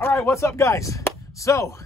All right, what's up, guys? So,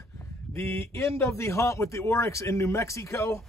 the end of the hunt with the Oryx in New Mexico.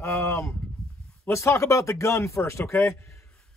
Um, let's talk about the gun first, okay?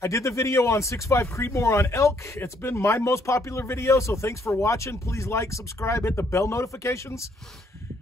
I did the video on 6.5 Creedmoor on elk. It's been my most popular video, so thanks for watching. Please like, subscribe, hit the bell notifications.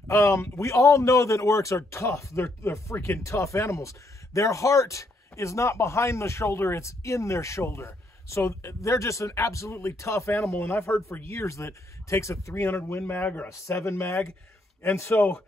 Um, we all know that Oryx are tough. They're, they're freaking tough animals. Their heart is not behind the shoulder, it's in their shoulder. So they're just an absolutely tough animal. And I've heard for years that takes a 300 Win Mag or a 7 Mag. And so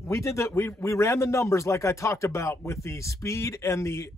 we did that. We, we ran the numbers like I talked about with the speed and the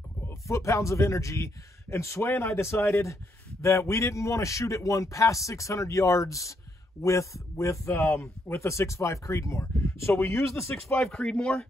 foot pounds of energy. And Sway and I decided that we didn't want to shoot at one past 600 yards with with um, with the 6.5 Creedmoor. So we used the 6.5 Creedmoor.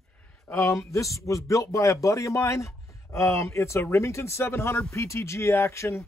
Um, this was built by a buddy of mine. Um, it's a Remington 700 PTG action,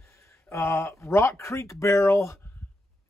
uh, Rock Creek barrel,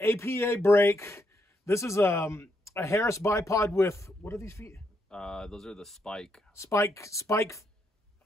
APA brake. This is um, a Harris bipod with, what are these feet? Uh, those are the spike. Spike, spike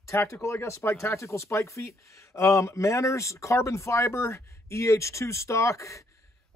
tactical, I guess, spike nice. tactical spike feet. Um, Manners, carbon fiber, EH2 stock.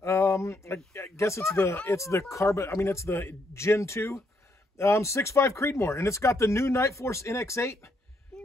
Um, I, I guess it's the, it's the carbon, I mean, it's the Gen 2. Um, 6.5 Creedmoor, and it's got the new Night Nightforce NX8.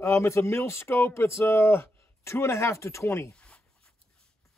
Um, it's a mil scope. It's a two and a half to 20.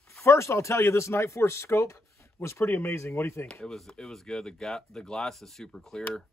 First, I'll tell you, this Nightforce scope was pretty amazing. What do you think? It was it was good. The ga the glass is super clear.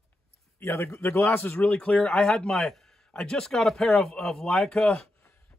Yeah, the, the glass is really clear. I had my, I just got a pair of, of Leica,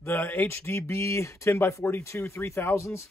the HDB 10 by 42 3000s.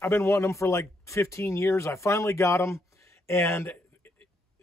I've been wanting them for like 15 years. I finally got them, and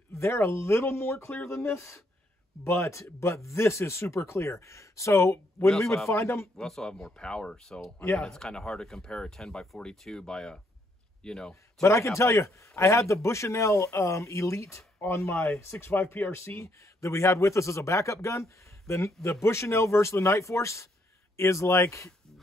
they're a little more clear than this but but this is super clear. So when we, we would have, find them, we also have more power. So I yeah, mean, it's kind of hard to compare a 10 by 42 by a, you know. But I can tell you, I had the Bushnell um, Elite on my 6.5 PRC that we had with us as a backup gun. The the Bushnell versus the Nightforce is like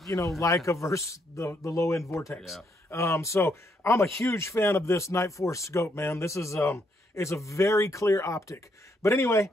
you know like a versus the the low end Vortex. Yeah. Um, so I'm a huge fan of this Nightforce scope, man. This is um, it's a very clear optic. But anyway,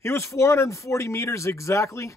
he was 440 meters exactly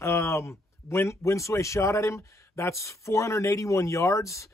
um, when, when Sway shot at him. That's 481 yards.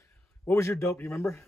What was your dope? Do you remember?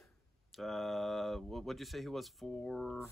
Uh, what would you say he was for?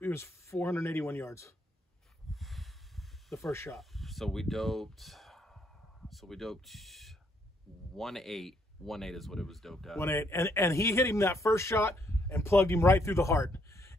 He was 481 yards. The first shot. So we doped. So we doped one eight. One eight is what it was doped at. One eight, and and he hit him that first shot and plugged him right through the heart.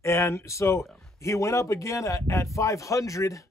And so yeah. He went up again at, at 500,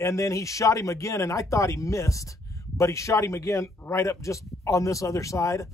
and then he shot him again, and I thought he missed, but he shot him again right up just on this other side.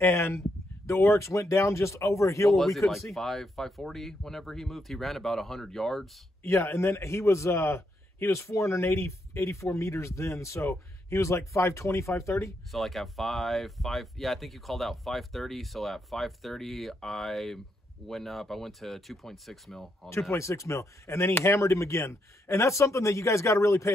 And the Oryx went down just over a hill where we couldn't like see. Five five forty. Whenever he moved, he ran about hundred yards. Yeah, and then he was uh he was 480 84 meters then, so he was like 520 530 so like at 5 5 yeah i think you called out 530 so at 530 i went up. I went to 2.6 mil. 2.6 mil. And then he hammered him again. And that's something that you guys got to really pay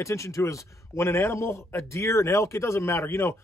attention to is when an animal, a deer, an elk, it doesn't matter. You know,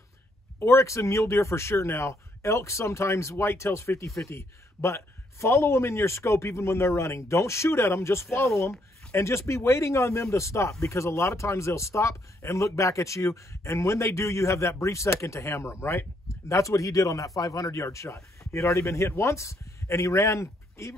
oryx and mule deer for sure now. Elk sometimes, whitetails 50-50. But follow them in your scope even when they're running. Don't shoot at them. Just follow them. And just be waiting on them to stop because a lot of times they'll stop and look back at you. And when they do, you have that brief second to hammer them, right? And that's what he did on that 500-yard shot. He had already been hit once and he ran, he,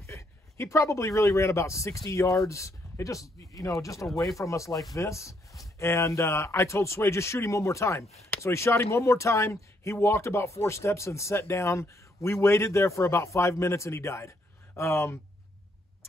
he probably really ran about 60 yards, it just, you know, just away from us like this. And uh, I told Sway, just shoot him one more time. So he shot him one more time. He walked about four steps and sat down. We waited there for about five minutes and he died. Um,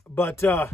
but uh,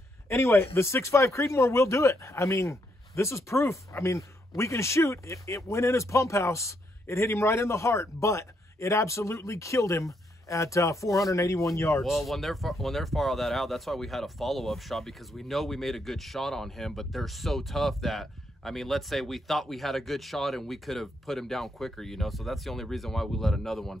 anyway, the 6.5 Creedmoor will do it. I mean, this is proof. I mean, we can shoot. It, it went in his pump house. It hit him right in the heart, but it absolutely killed him at uh, 481 yards. Well, when they're far, when they're far all that out, that's why we had a follow up shot because we know we made a good shot on him, but they're so tough that I mean, let's say we thought we had a good shot and we could have put him down quicker, you know. So that's the only reason why we let another one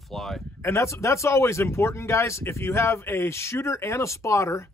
fly. And that's that's always important, guys. If you have a shooter and a spotter,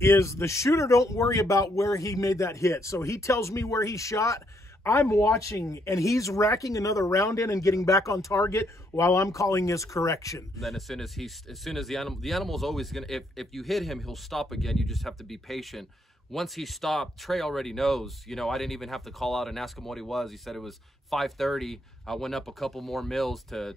is the shooter don't worry about where he made that hit. So he tells me where he shot I'm watching and he's racking another round in and getting back on target while I'm calling his correction. And then as soon as he's as soon as the animal the animal's always gonna if if you hit him, he'll stop again. You just have to be patient. Once he stopped, Trey already knows. You know, I didn't even have to call out and ask him what he was. He said it was 530. I went up a couple more mils to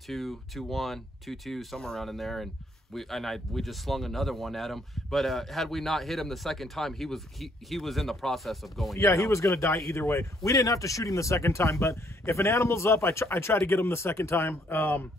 two, two one, two two, somewhere around in there, and we and I we just slung another one at him. But uh, had we not hit him the second time, he was he he was in the process of going. Yeah, he was going to die either way. We didn't have to shoot him the second time, but if an animal's up, I, tr- I try to get him the second time. Um,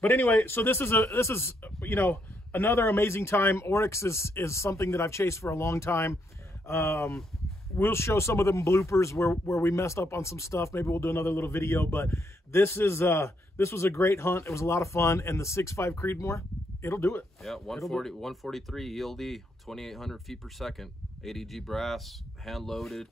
but anyway, so this is a this is you know another amazing time. Oryx is is something that I've chased for a long time. Um, we'll show some of them bloopers where where we messed up on some stuff. Maybe we'll do another little video. But this is uh this was a great hunt. It was a lot of fun, and the six five Creedmoor, it'll do it. Yeah, 140, 143 ELD, 2,800 feet per second, ADG brass, hand loaded.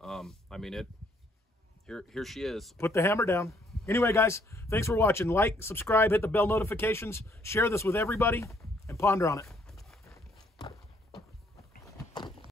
Um, I mean it. Here, here she is. put the hammer down. Anyway, guys, thanks for watching. Like, subscribe, hit the bell notifications, share this with everybody, and ponder on it.